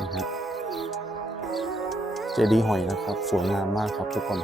นะฮะเจดีย์หอยนะครับ สวยงามมากครับทุกคน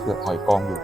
เปลือกหอยกองอยู่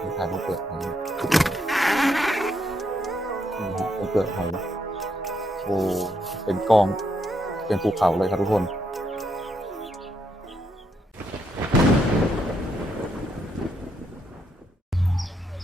มีถ่ายมาเปลือกหอยนี่ฮะเป็นเปลือกหอยโอ้เป็นกองเป็นภูเขาเลยครับทุกคน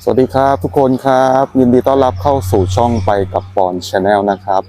สวัสดีครับทุกคนครับ ยินดีต้อนรับเข้าสู่ช่องไปกับปอนชาแนลนะครับ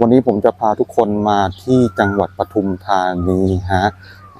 วันนี้ผมจะพาทุกคนมาที่จังหวัดปทุมธานีฮะ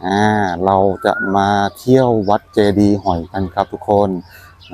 อ่าเราจะมาเที่ยววัดเจดีหอยกันครับทุกคน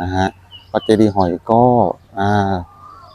นะฮะวัดเจดีหอยก็อ่า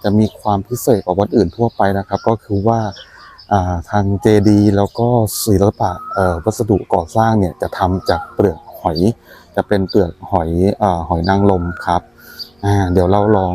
จะมีความพิเศษกว่าวัดอื่นทั่วไปนะครับ ก็คือว่าอ่าทางเจดีแล้วก็ศิลปะเอ่อวัสดุก่อสร้างเนี่ยจะทำจากเปลือกหอย จะเป็นเปลือกหอยอ่าหอยนางรมครับ อ่าเดี๋ยวเราลอง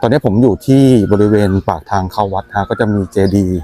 ตอนนี้ผมอยู่ที่บริเวณปากทางเข้าวัดฮะก็จะมีเจดีย์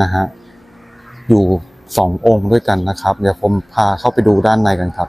นะฮะอยู่สององค์ด้วยกันนะครับ เดี๋ยวผมพาเข้าไปดูด้านในกันครับ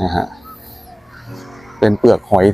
นะฮะเป็นเปลือกหอย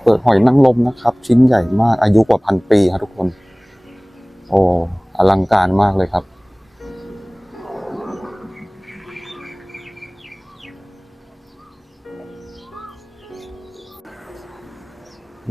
เปลือกหอยนางรมนะครับ ชิ้นใหญ่มากอายุกว่าพันปีครับทุกคน โอ้อลังการมากเลยครับ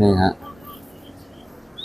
นี่ฮะ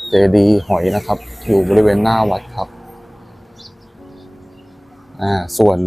เจดีย์หอยนะครับ อยู่บริเวณหน้าวัดครับ อ่า ส่วน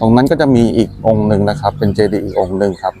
ตรงนั้นก็จะมีอีกองค์หนึ่งนะครับ เป็นเจดีย์อีกองค์หนึ่งครับ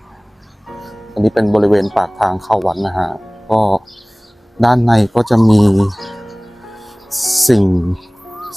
อันนี้เป็นบริเวณปากทางเข้าวัดนะฮะ ก็ด้านในก็จะมีสิ่ง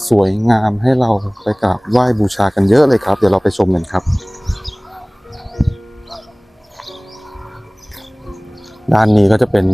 สวยงามให้เราไปกราบไหว้บูชากันเยอะเลยครับ เดี๋ยวเราไปชมกันครับ ด้านนี้ก็จะเป็น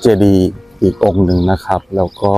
เจดีย์อีกองค์หนึ่งนะครับ แล้วก็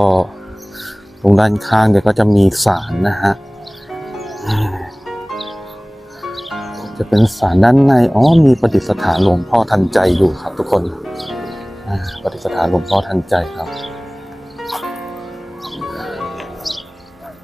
ตรงด้านข้างเนี่ยก็จะมีศาลนะฮะจะเป็นศาลด้านในอ๋อมีประดิษฐานหลวงพ่อทันใจอยู่ครับ ทุกคนประดิษฐานหลวงพ่อทันใจครับ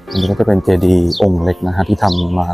อันนี้ก็จะเป็นเจดีย์องค์เล็กนะฮะที่ทำมา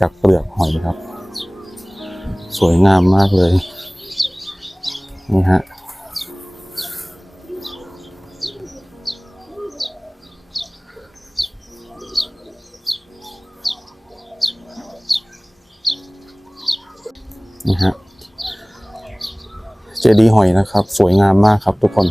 จากเปลือกหอยครับ สวยงามมากเลย นี่ฮะนี่ฮะเจดีย์หอยนะครับ สวยงามมากครับทุกคน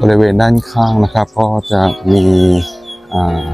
บริเวณด้านข้างนะครับ ก็จะมีอ่า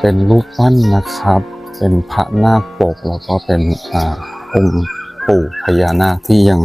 เป็นรูปปั้นนะครับ เป็นพระนาคปกแล้วก็เป็นอ่าองค์ปู่พญานาคที่ยัง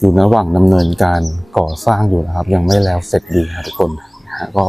อยู่ในระหว่างดำเนินการก่อสร้างอยู่นะครับ ยังไม่แล้วเสร็จดีครับทุกคนนะฮะก็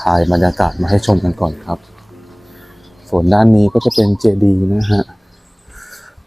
ถ่ายบรรยากาศมาให้ชมกันก่อนครับ ส่วนด้านนี้ก็จะเป็นเจดีย์นะฮะ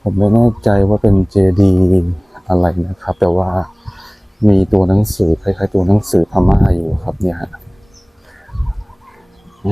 ผมไม่แน่ใจว่าเป็นเจดีย์อะไรนะครับ แต่ว่ามีตัวหนังสือคล้ายๆตัวหนังสือพม่าอยู่ครับเนี่ยฮะอ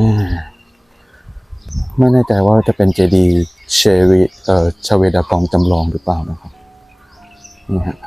ไม่แน่ใจว่าจะเป็นเจดีเชวิเอ่อชเวดากองจำลองหรือเปล่านะครับนี่ฮะ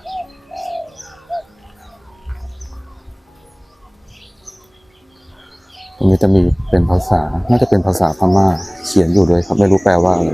ตรงนี้จะมีเป็นภาษา น่าจะเป็นภาษาพม่าเขียนอยู่ด้วยครับ ไม่รู้แปลว่าอะไร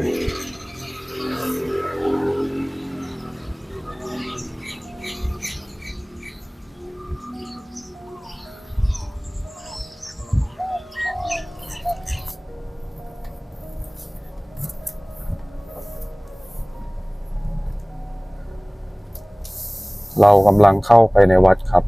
เรากำลังเข้าไปในวัดครับ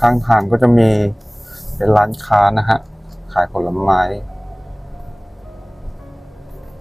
ข้างทางก็จะมีเป็นร้านค้านะฮะ ขายผลไม้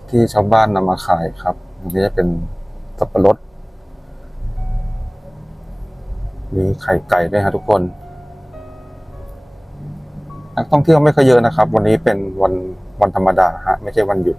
ที่ชาวบ้านนำมาขายครับอันนี้จะเป็นสับปะรด มีไข่ไก่ด้วยฮะทุกคน นักท่องเที่ยวไม่ค่อยเยอะนะครับ วันนี้เป็นวันวันธรรมดาฮะ ไม่ใช่วันหยุด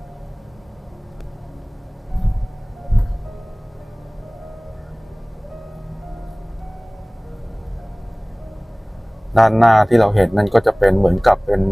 ด้านหน้าที่เราเห็นนั่นก็จะเป็นเหมือนกับเป็น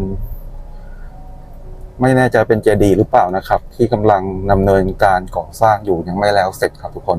ไม่แน่ใจเป็นเจดีหรือเปล่านะครับ ที่กำลังดำเนินการก่อสร้างอยู่ยังไม่แล้วเสร็จครับทุกคน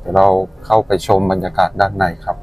เดี๋ยวเราเข้าไปชมบรรยากาศด้านในครับ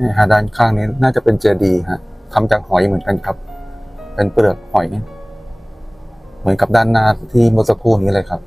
นี่ฮะด้านข้างนี้น่าจะเป็นเจดีฮะ ทำจากหอยเหมือนกันครับ เป็นเปลือกหอย เหมือนกับด้านหน้าที่เมื่อสักครู่นี้เลยครับ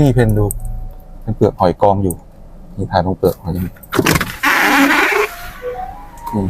นี่เพนดู เป็นเปลือกหอยกองอยู่นี่ถ่ายตรงเปลือกหอยนี่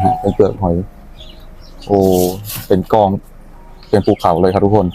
ฮะเป็นเปลือกหอย โอ้เป็นกอง เป็นภูเขาเลยครับทุกคน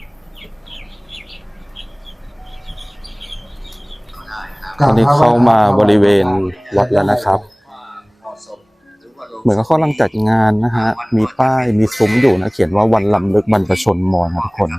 ตอนนี้เข้ามาบริเวณวัดแล้วนะครับ เหมือนกับเขากำลังจัดงานนะฮะ มีป้ายมีซุ้มอยู่นะ เขียนว่าวันลำลึกบรรพชนมอญครับทุกคน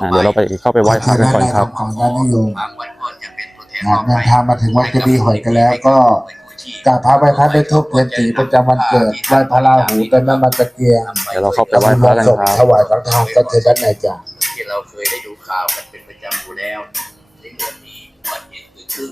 อ่าเดี๋ยวเราไปเข้าไปไหว้พระกันก่อนครับ ของญาติโยมบางวันก็จะเป็นตัวแทนหากเดินทางมาถึงวัดเจดีย์หอยกันแล้วก็กราบพระไหว้พระด้วยทูปเทียนสีประจำวันเกิดไหว้พระราหูต้นน้ำมันตะเกียงเดี๋ยวเราเข้าไปไหว้พระกันครับ ถวายสังฆทานก็เชิญด้านในจ้ะ ที่เราเคยได้ดูข่าวกันเป็นประจำอยู่แล้ว ขึ้น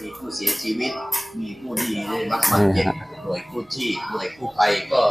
มีผู้เสียชีวิต มีผู้ที่ได้รับบาดเจ็บหน่วยกู้ชีพหน่วยกู้ภัยก็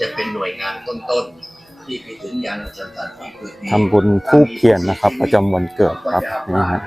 จะเป็นหน่วยงานต้นๆที่ไปถึงยังสถานที่เกิดเหตุทำบุญทูบเทียนนะครับ ประจำวันเกิดครับนี่ฮะ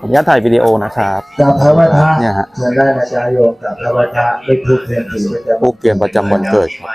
ขออนุญาตถ่ายวิดีโอนะครับกราบพระไหว้พระเนี่ยฮะเชิญได้นะจ๊ะโยมกราบพระไหว้พระด้วยทูปเทียนสีประจำทูบเทียนประจำวันเกิดครับ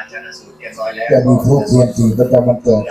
จะมีทูปเทียนสีประจำวันเกิด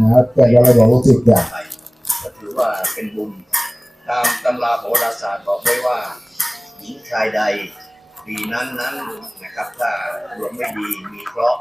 นะครับแต่เราบอกรู้สึกอย่างก็ถือว่าเป็นบุญ ตามตำราโหราศาสตร์บอกไว้ว่าหญิงชายใดปีนั้นนั้นนะครับ ถ้าดวงไม่ดีมีเคราะห์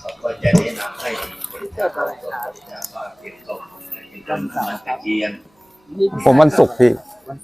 เขาก็จะแนะนำให้บริจาคของตนบริจาคว่าเก็บศพเป็นต้นมันตะเกียนผมวันศุกร์พี่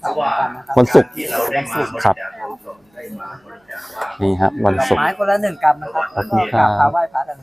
เพราะว่าวันศุกร์ ที่เราได้มาบริครับจาคของตนได้มาบริจาคว่านี่ฮะวันศุกร์ ไม้คนละหนึ่งกรัมนะครับขอบคุณครับพาไหว้พระกัน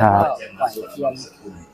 ครับ ปล่อยเทียน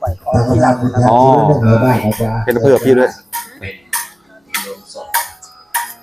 ปล่อยของทางที่ที่หเราลังคุณนะแทครับนที่เรื่องในบ้านนะจ๊ะเป็นเพื่อพี่ด้วย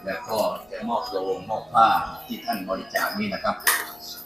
แล้วก็จะมอบโลงมอบผ้าที่ท่านบริจาคนี่นะครับ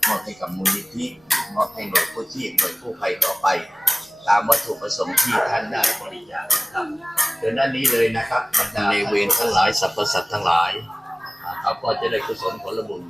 มอบให้กับมูลนิธิมอบให้หน่วยกู้ชีพหน่วยกู้ภัยต่อไป ตามวัตถุประสงค์ที่ท่านได้บริจาคนะครับเดินด้านนี้เลยนะครับบรรดาในเวรทั้งหลายสรรพสัตว์ทั้งหลายเขาก็จะได้กุศลผลบุญ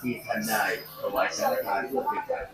ที่ท่านได้ถวายสังฆทานเพื่อเป็นการ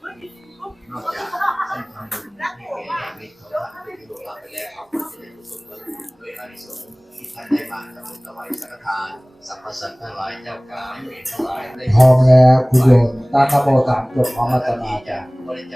นอกจากท่านทำบุญให้แก่ญาติมิตรของท่านที่ล่วงลับไปแล้วเขาก็จะได้กุศลผลบุญด้วยอานิสงส์ ท่านได้มาทำบุญถวายสังฆทานสรรพสัตว์ทั้งหลายเจ้ากรรมเวรทั้งหลายได้พร้อมแล้วคุณโยมตั้งนโมสามจบพร้อมรัตนาจ้ะ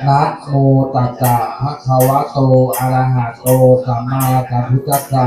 นะโมตัสสะภะคะวะโตอะระหะโตสัมมาสัมพุทธัสสะ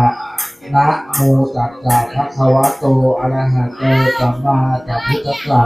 นะโมตัสสะภะคะวะโตอะระหะโตสัมมาสัมพุทธัสสะ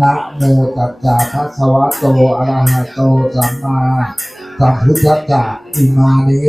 นะโมตัสสะภะคะวะโตอะระหะโตสัมมาสัมพุทธัสสะอิมานิ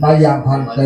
มายังพันเต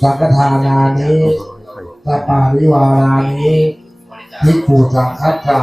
สังฆทานานิสัปปาริวารานิภิกขุสังฆัสสะ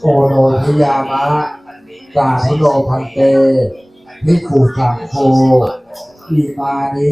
โอโนทยามะสาธุโนพันเตนิคูสังโฆอีมานิ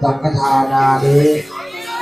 สังฆทานานิ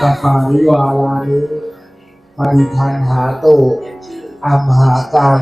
สัปปาริวารานิปริทันหาตุอัมหาตัง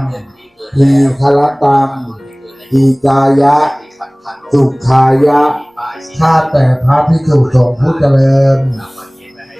ทีคละตังทีกายะ สุขายะ ข้าแต่พระพิสุสงฆ์ผู้เจริญ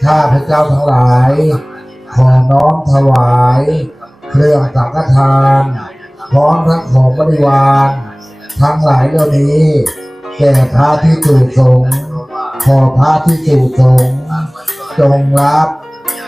ข้าพระเจ้าทั้งหลาย ขอน้อมถวาย เครื่องสังฆทาน พร้อมทั้งของบริวารทั้งหลายเหล่านี้ แก่พระที่ถูกสงฆ์ขอพระที่ถูกสงฆ์จงรับ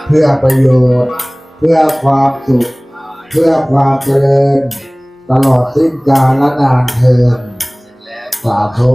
เพื่อประโยชน์ เพื่อความสุข เพื่อความเจริญ ตลอดสิ้นกาลและนานเทินสาธุ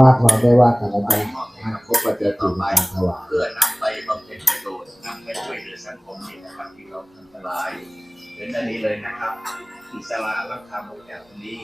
มากเราได้ว่ากันแล้วกันหากพบปัจจัยถึงการถวายเพื่อนำไปบำเพ็ญประโยชน์นำไปช่วยเหลือสังคมนี่นะครับที่เราทำทั้งหลายเป็นด้านนี้เลยนะครับอิสระรับคำบอกจากตรงนี้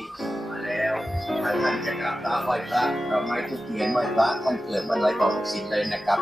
มาแล้วถ้าท่านจะกราบลาไหว้พระเราไม้ทุกเทียนไหว้พระท่านเกิดเมื่อไรบอกลูกศิษย์เลยนะครับ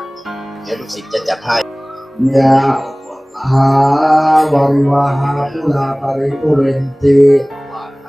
เดี๋ยวลูกศิษย์จะจัดให้ยะหาวริวาหาปุราปริปุเรนติ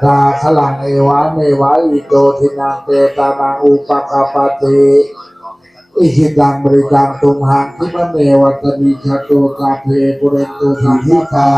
กาขลังเอวะเมวะอิโตทินังเตตานังอุปกาปติอิหิตังบริจังตุมหังทิมเมวัตมิชโตกาเพปุเรตุสังทิกา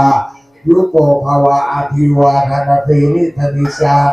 ยุโกภาวะอภิวาทนาติริธนิสัง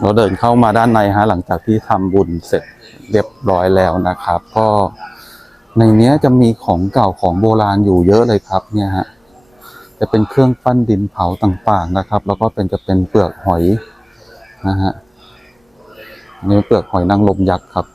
เราเดินเข้ามาด้านในฮะหลังจากที่ทำบุญเสร็จเรียบร้อยแล้วนะครับ ก็ในเนี้ยจะมีของเก่าของโบราณอยู่เยอะเลยครับเนี่ยฮะ จะเป็นเครื่องปั้นดินเผาต่างๆนะครับ แล้วก็เป็นจะเป็นเปลือกหอยนะฮะอันนี่เปลือกหอยนางรมยักษ์ครับ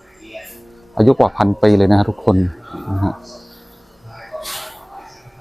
อายุกว่าพันปีเลยนะฮะทุกคนนะฮะ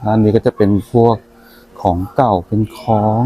ด้านนี้ก็จะเป็นพวกของเก่าเป็นคล้อง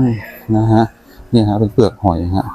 นะฮะนี่ฮะเป็นเปลือกหอยฮะ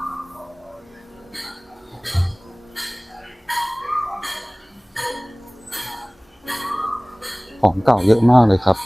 ของเก่าเยอะมากเลยครับ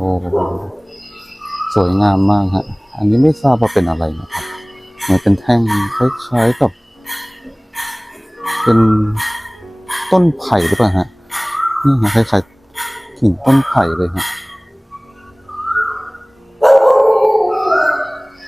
โอ้สวยงามมากฮะ อันนี้ไม่ทราบว่าเป็นอะไรนะครับ เหมือนเป็นแท่งคล้ายๆกับ เป็นต้นไผ่หรือเปล่าฮะ นี่ฮะคล้ายๆกิ่งต้นไผ่เลยฮะ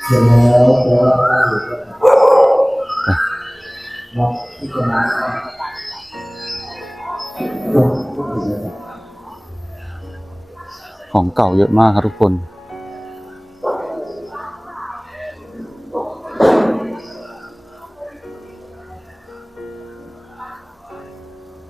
เสร็จแล้ว ของเก่าเยอะมากครับทุกคน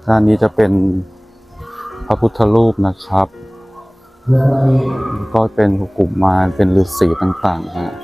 ด้านนี้จะเป็นพระพุทธรูปนะครับ ก็เป็นกลุ่มมาเป็นฤาษีต่างๆฮะ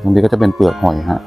ตรงนี้ก็จะเป็นเปลือกหอยฮะ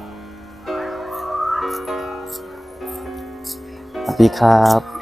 สวัสดีครับ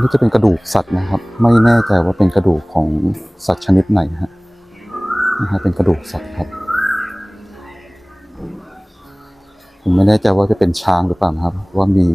นี่จะเป็นกระดูกสัตว์นะครับ ไม่แน่ใจว่าเป็นกระดูกของสัตว์ชนิดไหนฮะนี่ฮะเป็นกระดูกสัตว์ครับ ผมไม่แน่ใจว่าจะเป็นช้างหรือเปล่าครับ ว่ามี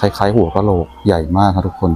คล้ายๆ หัวกะโหลกใหญ่มากครับทุกคน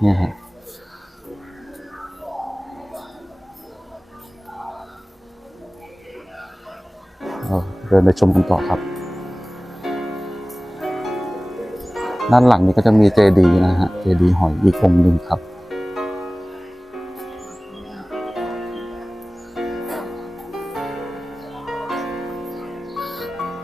เนี่ยฮะเดินไปชมกันต่อครับ ด้านหลังนี้ก็จะมีเจดีนะฮะ เจดีหอยอีกองค์หนึ่งครับ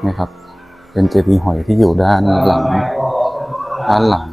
นี่ครับ เป็นเจดีหอยที่อยู่ด้านหลัง ด้านหลัง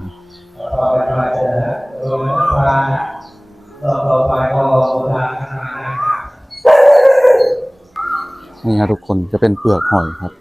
นี่ครับทุกคนจะเป็นเปลือกหอยครับ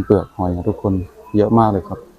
เป็นเปลือกหอยนะทุกคนเยอะมากเลยครับ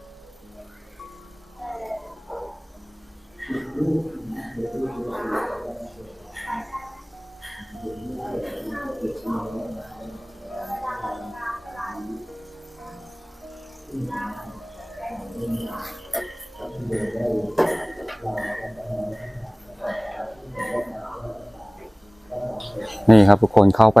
นี่ครับทุกคนเข้าไป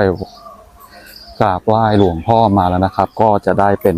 กราบไหว้หลวงพ่อมาแล้วนะครับ ก็จะได้เป็น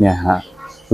เนี่ยฮะ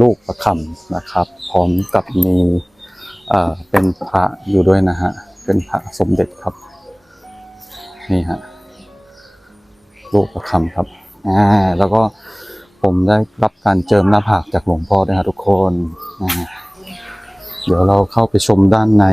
ลูกประคำนะครับ พร้อมกับมีเอ่อเป็นพระอยู่ด้วยนะฮะเป็นพระสมเด็จครับ นี่ฮะลูกประคำครับอ่าแล้วก็ผมได้รับการเจิมหน้าผากจากหลวงพ่อด้วยครับทุกคนอ่าเดี๋ยวเราเข้าไปชมด้านใน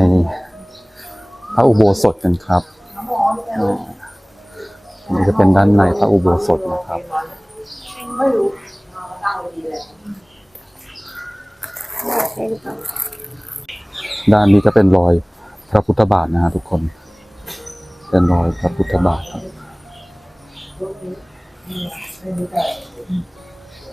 พระอุโบสถกันครับอ่า นี่จะเป็นด้านในพระอุโบสถนะครับ ด้านนี้จะเป็นรอยพระพุทธบาทนะฮะทุกคน เป็นรอยพระพุทธบาทครับ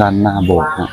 ด้านหน้าโบสถ์นะ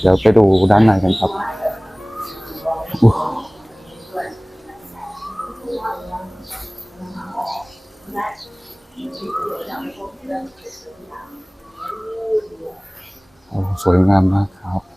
เดี๋ยวไปดูด้านในกันครับโอ้สวยงามมากครับ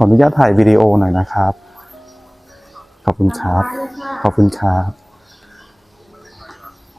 ขออนุญาตถ่ายวิดีโอหน่อยนะครับ ขอบคุณครับ ขอบคุณครับ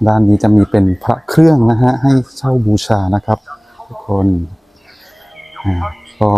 ด้านนี้จะมีเป็นพระเครื่องนะฮะ ให้เช่าบูชานะครับ ทุกคนอ่าก็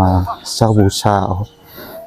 มาเช่าบูชาเอา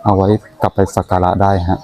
เอาไว้กลับไปสักการะได้ฮะ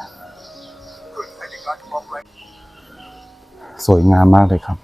สวยงามมากเลยครับ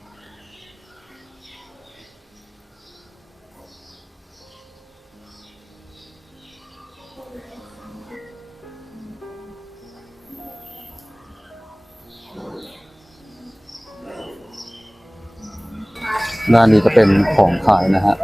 ด้านนี้จะเป็นของขายนะฮะ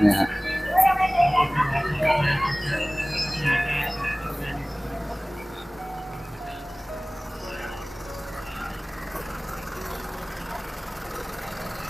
เนี่ยฮะ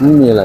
ไม่มีอะไร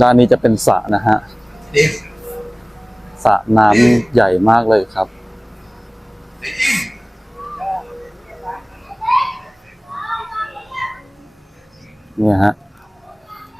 ด้านนี้จะเป็นสระนะฮะสระน้ำใหญ่มากเลยครับ เนี่ยฮะ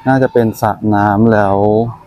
น่าจะเป็นสระน้ำแล้ว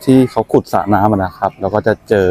ที่เขาขุดสระน้ำนะครับ แล้วก็จะเจอ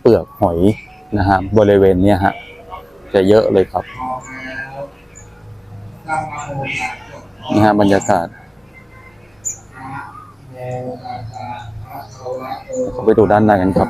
เปลือกหอยนะฮะบริเวณเนี้ยฮะจะเยอะเลยครับนี่ฮะบรรยากาศเขาไปดูด้านในกันครับ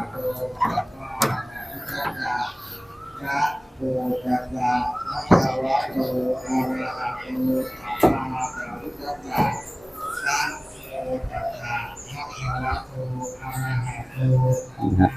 นี่ฮะ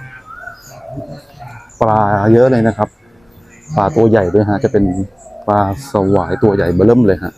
ปลาเยอะเลยนะครับ ปลาตัวใหญ่ด้วยฮะ จะเป็นปลาสวายตัวใหญ่เบ้อเริ่มเลยฮะ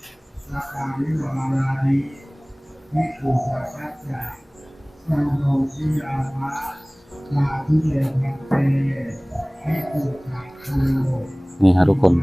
นี่ฮะทุกคน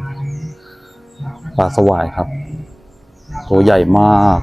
ปลาสวายครับ ตัวใหญ่มาก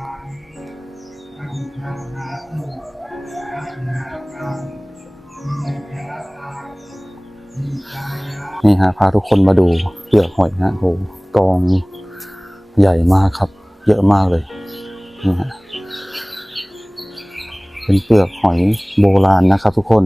นี่ฮะพาทุกคนมาดูเปลือกหอยนะโอ้โหกองใหญ่มากครับ เยอะมากเลยนี่ฮะเป็นเปลือกหอยโบราณนะครับ ทุกคน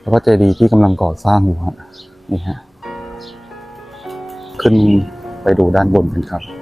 แล้วก็เจดีย์ที่กำลังก่อสร้างอยู่ฮะนี่ฮะขึ้นไปดูด้านบนกันครับ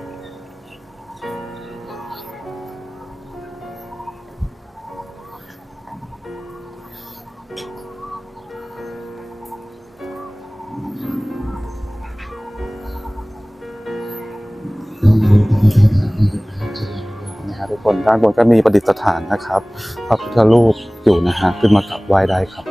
ด้านบนก็มีประดิษฐานนะครับพระพุทธรูปอยู่นะฮะขึ้นมากราบไหว้ได้ครับ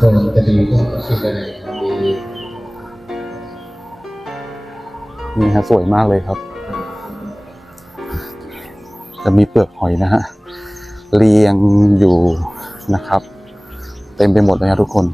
ก็จะดีก็ขึ้นไปเลยมีนี่ฮะสวยมากเลยครับ จะมีเปลือกหอยนะฮะเรียงอยู่นะครับ เต็มไปหมดเลยครับทุกคน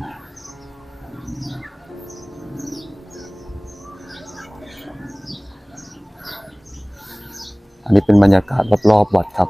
นี้เป็นบรรยากาศรอบๆวัดครับ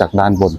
จากด้านบน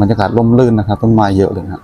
บรรยากาศร่มรื่นนะครับ ต้นไม้เยอะเลยนะ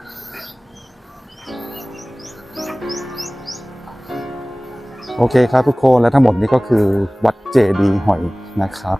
โอเคครับทุกคนและทั้งหมดนี้ก็คือวัดเจดียหอยนะครับ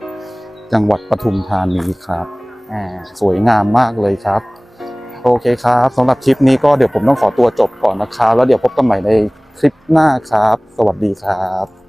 จังหวัดปทุมธานีครับสวยงามมากเลยครับ โอเคครับสำหรับคลิปนี้ก็เดี๋ยวผมต้องขอตัวจบก่อนนะครับ แล้วเดี๋ยวพบกันใหม่ในคลิปหน้าครับ สวัสดีครับ